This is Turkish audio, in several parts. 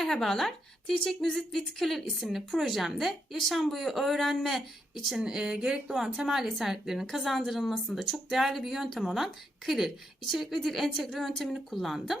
Merhabalar. Teaching Music with Clear isimli projemde yaşam boyu öğrenme için e, gerekli olan temel yeteneklerin kazandırılmasında çok değerli bir yöntem olan Clear, içerik ve dil entegre yöntemini kullandım.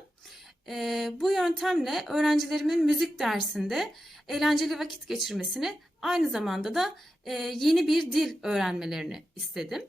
E, bu yöntemle öğrencilerimin müzik dersinde eğlenceli vakit geçirmesini aynı zamanda da e, yeni bir dil öğrenmelerini istedim.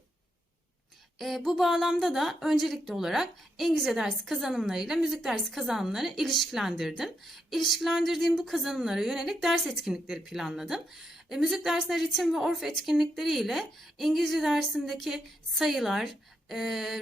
E, bu bağlamda da öncelikli olarak İngilizce dersi kazanımlarıyla müzik dersi kazanımlarını ilişkilendirdim. İlişkilendirdiğim bu kazanımlara yönelik ders etkinlikleri planladım. E, müzik dersinde ritim ve orf etkinlikleri ile İngilizce dersindeki sayılar, e,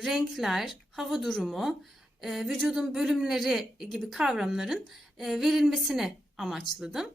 renkler, hava durumu, e, vücudun bölümleri gibi kavramların e, verilmesini amaçladım.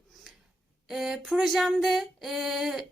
E, projemde e-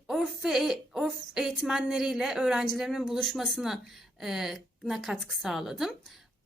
orf eğitmenleriyle öğrencilerimin buluşmasını e, katkı sağladım.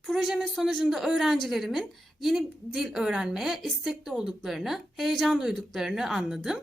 Projemin sonucunda öğrencilerimin yeni dil öğrenmeye istekli olduklarını, heyecan duyduklarını anladım.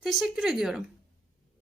Teşekkür ediyorum.